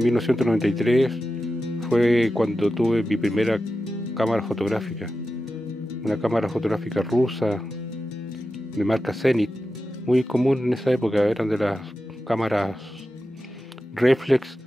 93 fue cuando tuve mi primera cámara fotográfica. Una cámara fotográfica rusa de marca Zenit, muy común en esa época, eran de las cámaras reflex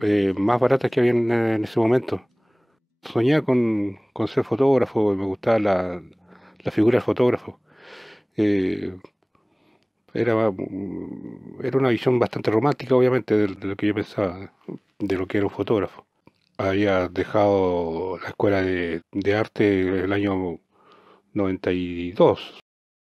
eh, más baratas que había en, ese momento. Soñaba con, ser fotógrafo, me gustaba la, figura del fotógrafo. Eh, era, era una visión bastante romántica, obviamente, de, lo que yo pensaba, de lo que era un fotógrafo. Había dejado la escuela de, arte el año 92.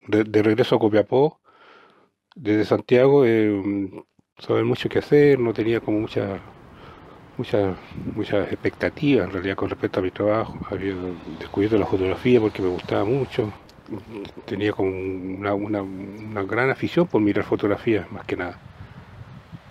De, de regreso a Copiapó, desde Santiago, eh, saber mucho qué hacer, no tenía como mucha muchas muchas expectativas en realidad con respecto a mi trabajo. Había descubierto la fotografía porque me gustaba mucho. Tenía como una, gran afición por mirar fotografías, más que nada.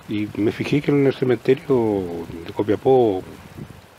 Y me fijé que en el cementerio de Copiapó,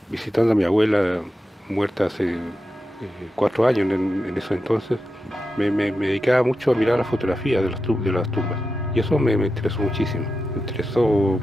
visitando a mi abuela muerta hace eh, cuatro años en, en eso entonces, me, dedicaba mucho a mirar las fotografías de, los, de las tumbas. Y eso me, me interesó muchísimo. Me interesó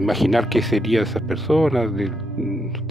imaginar qué serían esas personas, de,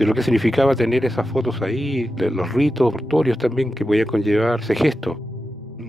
lo que significaba tener esas fotos ahí, de los ritos mortuorios también que podían conllevar ese gesto,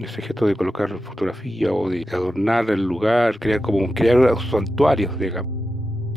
ese gesto de colocar fotografía o de adornar el lugar, crear como crear santuarios, digamos.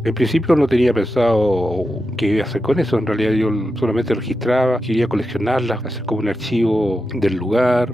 En principio no tenía pensado qué iba a hacer con eso, en realidad yo solamente registraba, quería coleccionarlas, hacer como un archivo del lugar,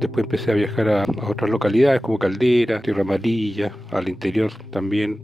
Después empecé a viajar a, otras localidades como Caldera, Tierra Amarilla, al interior también.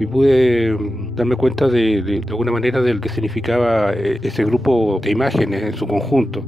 Y pude mm, darme cuenta de, de, alguna manera de lo que significaba eh, ese grupo de imágenes en su conjunto.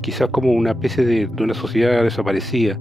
Quizás como una especie de, una sociedad desaparecida.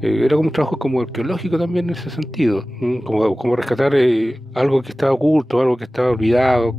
Eh, era como un trabajo como arqueológico también en ese sentido, como, como rescatar eh, algo que estaba oculto, algo que estaba olvidado,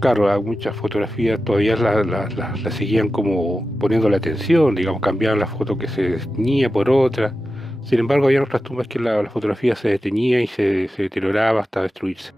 Claro, muchas fotografías todavía las seguían como poniendo la atención, digamos, cambiaban la foto que se tenía por otra. Sin embargo, había otras tumbas que la, fotografía se detenía y se, deterioraba hasta destruirse.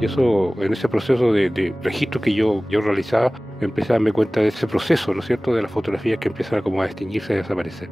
Y eso, en ese proceso de, registro que yo, yo realizaba, empecé a darme cuenta de ese proceso, ¿no es cierto?, de las fotografías que empiezan como a extinguirse y a desaparecer.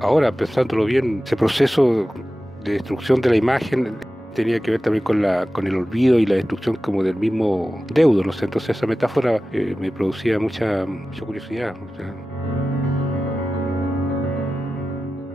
Ahora, pensándolo bien, ese proceso de destrucción de la imagen tenía que ver también con, la, con el olvido y la destrucción como del mismo deudo, ¿no? Entonces esa metáfora eh, me producía mucha, mucha curiosidad.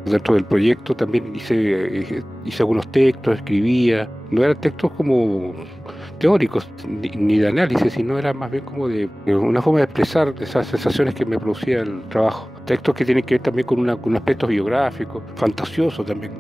Dentro del proyecto también hice, eh, hice algunos textos, escribía, no eran textos como teóricos ni, de análisis, sino era más bien como de una forma de expresar esas sensaciones que me producía el trabajo. Textos que tienen que ver también con, una, con un aspecto biográfico, fantasioso también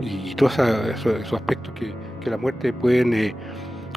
y todos esos, aspectos que, la muerte pueden eh,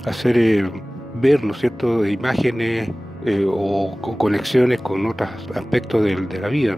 hacer eh, ver, ¿no es cierto?, imágenes eh, o, conexiones con otros aspectos de, la vida.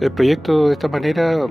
El proyecto de esta manera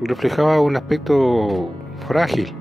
reflejaba un aspecto frágil,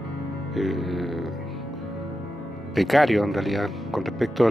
precario en realidad, con respecto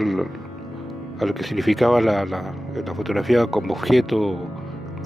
a lo que significaba la, la fotografía como objeto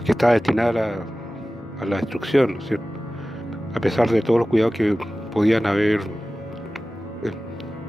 que estaba destinada a la, destrucción, cierto? A pesar de todos los cuidados que podían haber,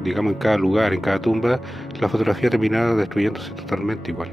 digamos, en cada lugar, en cada tumba, la fotografía terminaba destruyéndose totalmente igual.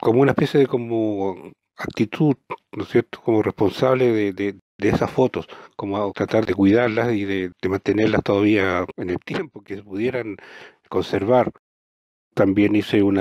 Como una especie de como actitud, ¿no es cierto?, como responsable de, esas fotos, como tratar de cuidarlas y de, de, mantenerlas todavía en el tiempo, que se pudieran conservar. También hice un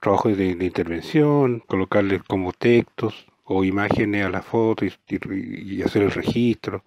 trabajo de, intervención, colocarle como textos o imágenes a la foto y, hacer el registro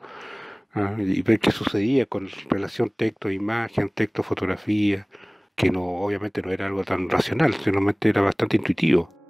¿ah? y ver qué sucedía con relación texto-imagen, texto-fotografía, que no obviamente no era algo tan racional, solamente era bastante intuitivo.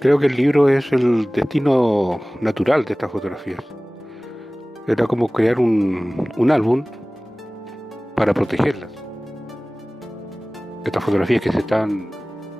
Creo que el libro es el destino natural de estas fotografías. Era como crear un, álbum para protegerlas. Estas fotografías que se están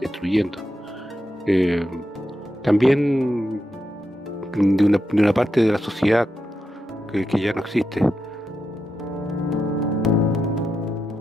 destruyendo. Eh, también de una, parte de la sociedad que, ya no existe.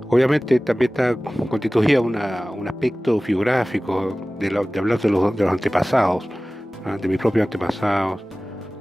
Obviamente también está constituida una, un aspecto geográfico de, hablar de los, antepasados, ¿ah? de mis propios antepasados,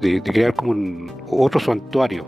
de, crear como un, otro santuario,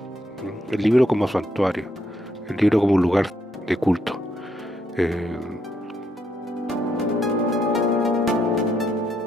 el libro como santuario el libro como un lugar de culto. Eh,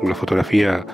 una fotografía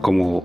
como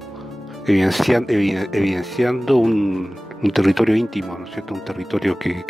evidenciando, un, territorio íntimo, ¿no es cierto? Un territorio que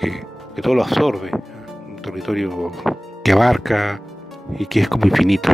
todo lo absorbe, un territorio que abarca y que es como infinito.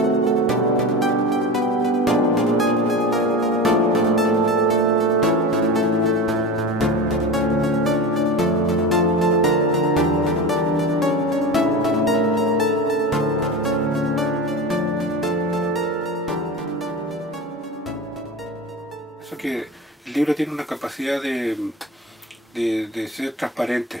De, ser transparente.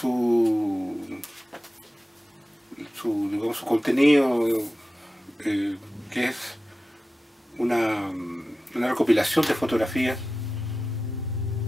Su, su, su contenido, eh, que es una, una, recopilación de fotografías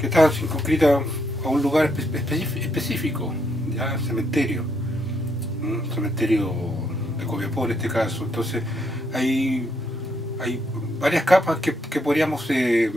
que está circunscrita a un lugar específico, ya cementerio, cementerio de Copiapó en este caso. Entonces hay, hay varias capas que, podríamos eh,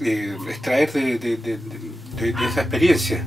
eh, extraer de, esa experiencia.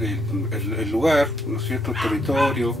El, lugar, ¿no es cierto? el territorio,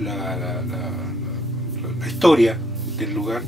la, historia del lugar,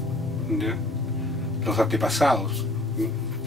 los antepasados,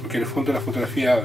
porque en el fondo las fotografías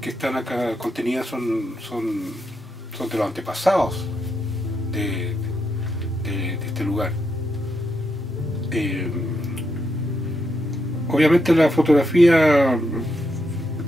que están acá contenidas son, son, son de los antepasados de, este lugar. Eh, obviamente la fotografía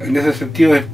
en ese sentido es,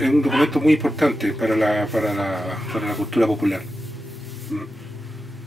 un documento muy importante para la, para la, para la cultura popular.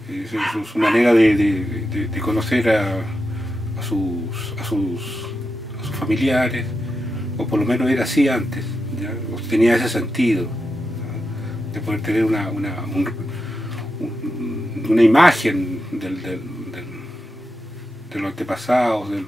Es, su, manera de, conocer a, a, sus, a, sus, a sus familiares, o por lo menos era así antes, tenía ese sentido, de poder tener una, una, una imagen del de los antepasados, de,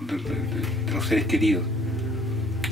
los seres queridos.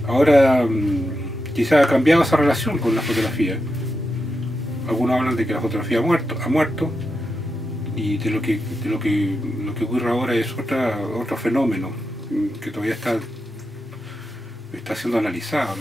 Ahora mm, quizás ha cambiado esa relación con la fotografía. Algunos hablan de que la fotografía ha muerto, ha muerto y de lo que, lo que, lo que ocurre ahora es otro fenómeno mm, que todavía está, está siendo analizado,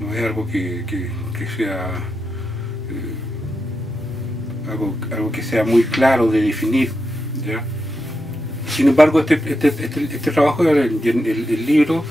no, es algo que, sea eh, algo, algo que sea muy claro de definir. ¿ya? Sin embargo, este, este, este, este trabajo, el, libro,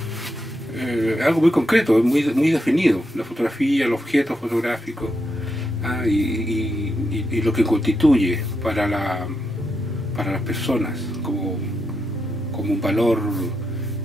eh, algo muy concreto, muy, muy definido. La fotografía, el objeto fotográfico ah, y, lo que constituye para, la, para las personas como, como un valor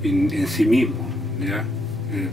en, sí mismo, ¿ya? Eh,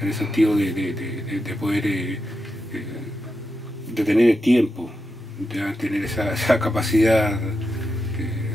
en el sentido de, poder eh, detener el tiempo, de tener esa, esa capacidad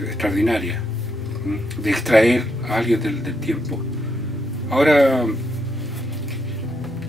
extraordinaria de extraer a alguien del, tiempo. Ahora,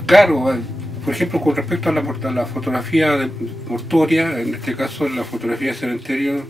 claro, por ejemplo, con respecto a la, fotografía de mortoria, en este caso la fotografía de cementerio,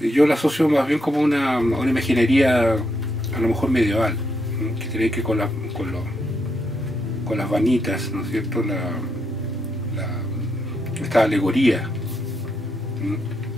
yo la asocio más bien como una, una imaginería a lo mejor medieval, que tiene que con, la, con, con las vanitas, ¿no es cierto? Esta alegoría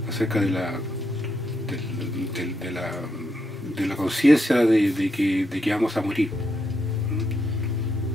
acerca de la, de, la, de la conciencia de, que, de que vamos a morir.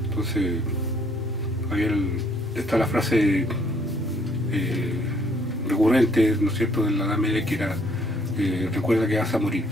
Entonces, está la frase eh, recurrente, ¿no es cierto?, de la Dame que era eh, recuerda que vas a morir.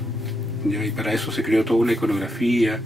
Y para eso se creó toda una iconografía,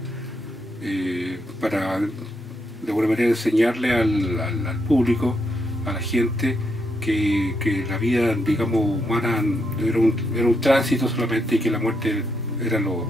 eh, para de alguna manera enseñarle al, al público, a la gente, que, la vida, digamos, humana era un, era un, tránsito solamente y que la muerte era, lo,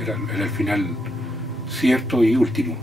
era, el final cierto y último,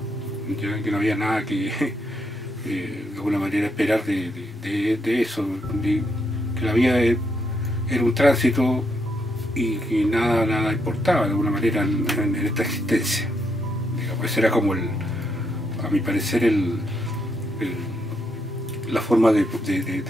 que no había nada que eh, de alguna manera esperar de, eso, que la vida era un tránsito y que nada, nada importaba de alguna manera en, esta existencia. Digamos, ese era como el, a mi parecer, el la forma de,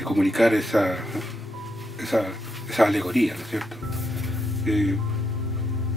comunicar esa, esa, alegoría, ¿no es cierto? Eh,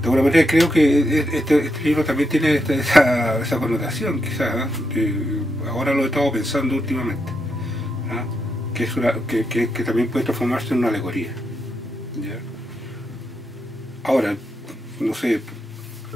alguna manera creo que este, este libro también tiene esa, esa, connotación, quizás, ahora lo he estado pensando últimamente, que, es que, también puede transformarse en una alegoría. Ahora, no sé,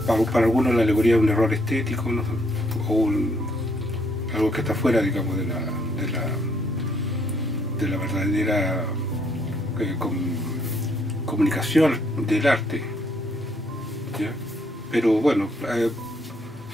para, algunos la alegoría es un error estético o algo que está fuera, digamos, de de la, de la verdadera eh, comunicación del arte. Pero bueno, eh,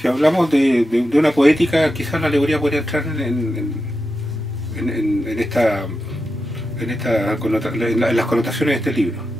si hablamos de, una poética, quizás la alegoría podría entrar en, en, esta, en, esta en las connotaciones de este libro.